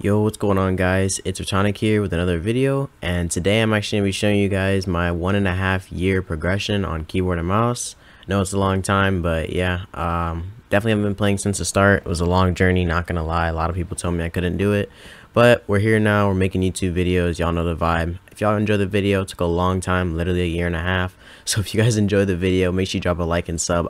Yo, what's going on guys? It's Retonic here with another video and today I'm actually going to be showing you guys my one and a half year progression on keyboard and mouse. I know it's a long time, but yeah, um, definitely haven't been playing since the start. It was a long journey, not gonna lie. A lot of people told me I couldn't do it, but we're here now. We're making YouTube videos. Y'all know the vibe. If y'all enjoy the video, it took a long time, literally a year and a half. So if you guys enjoy the video, make sure you drop a like and sub.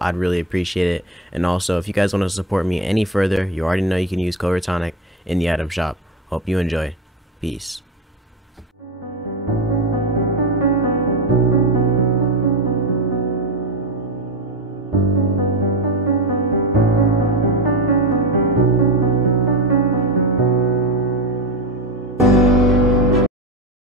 I'd really appreciate it. And also, if you guys want to support me any further, you already know you can use code Retonic in the item shop. Hope you enjoy. Peace.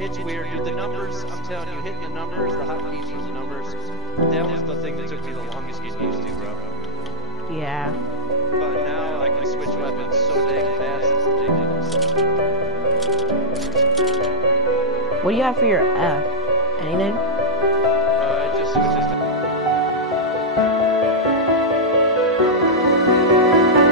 It's weird, dude. The numbers, I'm telling you, hitting the numbers, the hotkeys for the numbers, that was the thing that took me the longest to get used to, bro. Yeah. But now I can switch weapons so dang fast, it's ridiculous. What do you have for your F? Anything?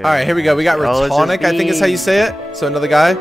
All right, here we go. We got Oh, it's Retonic, I think is how you say it. So another guy.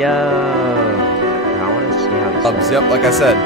Yo. I want to see how this Subs, yep, like I said.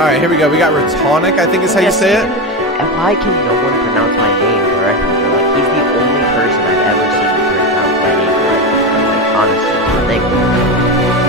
All right, here we go. We got Retonic, I think is how you say it. If I can no one pronounce my name correctly, like he's the only person I've ever seen pronounce my name correctly. Like honestly, thank you.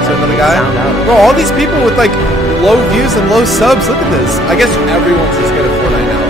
So another guy. Bro, all these people with like low views and low subs. Look at this. I guess everyone's as good at Fortnite now.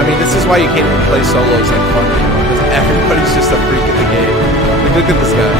Like, I mean, this is why you can't even play solos like fun everybody's just a freak in the game. Like, look at this guy,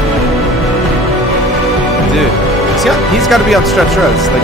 dude. He's got, he's got to be on stretch res. Like,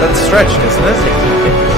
that's stretched, isn't it?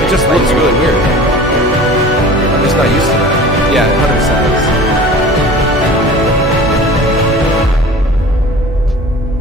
It just looks really weird. I'm just not used to that. Yeah, 100 subs.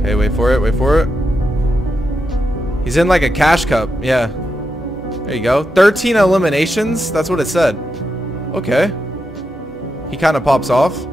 Okay, wait for it. Wait for it. He's in like a cash cup. Yeah. There you go. 13 eliminations. That's what it said. Okay. He kind of pops off.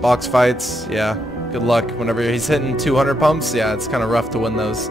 Box fights. Yeah. Good luck whenever he's hitting 200 pumps. Yeah, it's kind of rough to win those.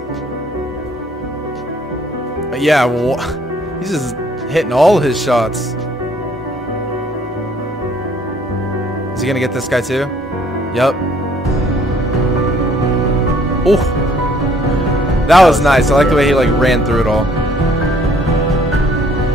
But yeah, he's just hitting all his shots. Is he gonna get this guy too? Yep. Oh, that was nice. I like the way he like ran through it all.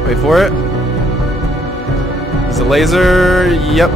Wait for it. A laser. Yep.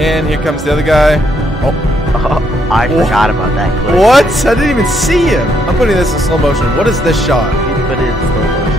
And here comes the other guy. Oh, I forgot about that clip. what? I didn't even see him. I'm putting this in slow motion. What is this shot? But it's slow motion.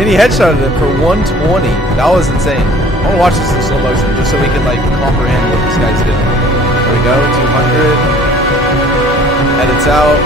And he headshotted him for 120. That was insane. I want to watch this in slow motion just so we can like comprehend what this guy's doing. There we go, 200. Edits out.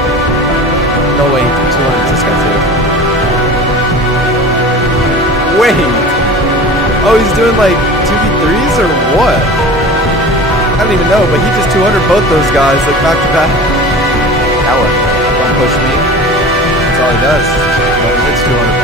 No way, 200 this guy too. Wait. Oh, he's doing like 2v3s or what? I don't even know, but he just 200 both those guys like back to back. That was Don't push me. That's all he does. He only hits 200 pumps.